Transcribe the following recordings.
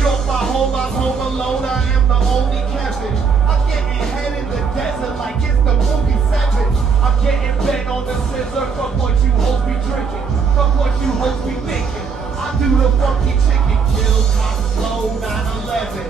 York, my home, I'm home alone. I am the only Kevin. I'm getting head in the desert like it's the movie Seven. I'm getting bent on the scissor from what you hope be drinking, from what you hope be thinking. I do the funky chicken kill, cop slow, 911.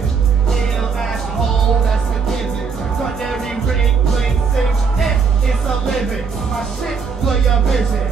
Ill asshole, that's a given. Culinary ring, bling, sing, eh, it's a living. My shit, blow your vision.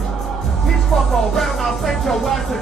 He's fuck around, I'll send your ass to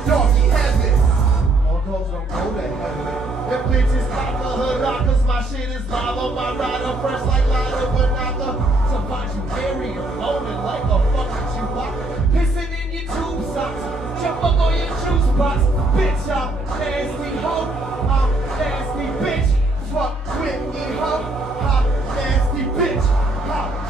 my shit is lava. My rider fresh like Lada Banaka. Sometimes you carry loaded like a fucking Chewbacca. Pissing in your tube socks, jump up on your juice box. Bitch, I'm nasty hoe,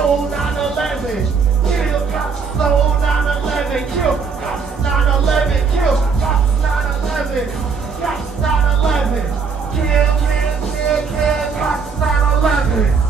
slow 911. Kill cops 911. Kill cops 911. Kill cops 911. Cops 911. Kill, kill, kill, kill cops 911.